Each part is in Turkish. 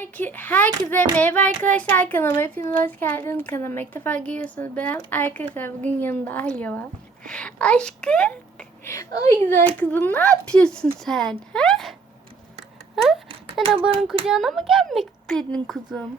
Herke- Herkese merhaba arkadaşlar. Kanalıma hepiniz hoş geldiniz. Kanalıma ilk defa geliyorsunuz ben arkadaşlar bugün yanımda Alya var. Aşkım! Ay güzel kızım ne yapıyorsun sen? Ha? ha? sen ablanın kucağına mı gelmek istedin kuzum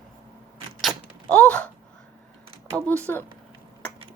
oh! Abası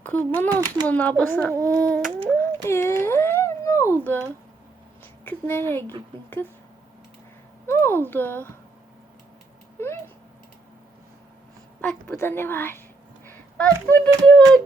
kurban olsun ona abası ee, ne oldu? Kız nereye gittin kız? Ne oldu Bak burada ne var? Bak burada ne var?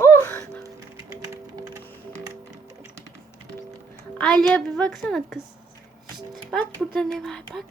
Oh! Aliye bir baksana kız. Şşt, bak burada ne var? Bak.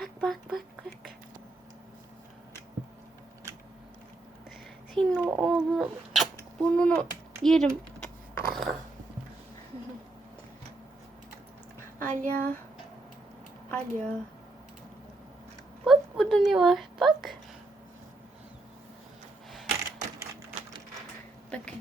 Bak bak bak bak. Senin o oğlum burnunu yerim. Alya. Alya. Bak burada ne var? Bak. Bakın.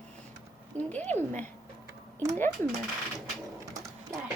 İndireyim mi? İndirelim mi? Gel.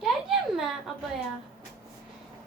Gelecek mi abaya?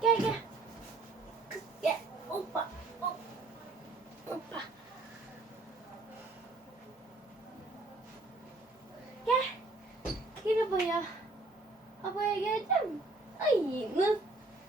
Gel gel. Kız gel. Hoppa. Hop. Hoppa. Gel. Gel abaya. Abaya gelecek mi? Ay nasıl,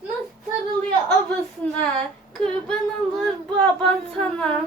nasıl sarılıyor abasına. Kurban olur bu aban sana.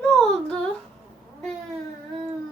Ne oldu?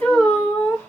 Dur.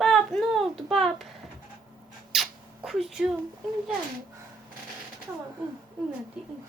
Bab ne oldu bab? Kucuğum inecek mi? Tamam in, in hadi in.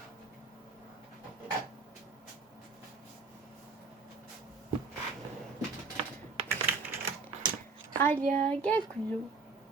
Alya gel kuzum.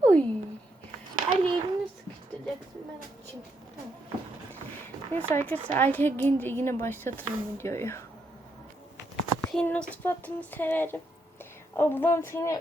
Uy. Alya elini sıkıştıracaksın ben açayım. Tamam. Neyse arkadaşlar Alya gelince yine başlatırım videoyu. Senin o sıfatını severim. Ablam seni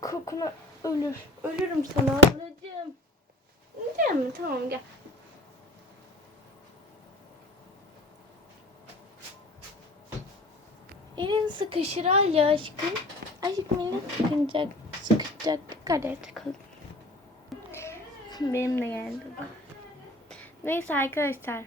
kokuna ölür. Ölürüm sana ablacığım. Gel mi? Tamam gel. Elin sıkışır Alya aşkım. Aşkım elin sıkınacak. Dikkat et kız. Benim de geldi. Neyse arkadaşlar.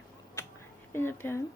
Hepinizi öpüyorum.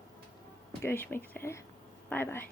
Görüşmek üzere. Bay bay.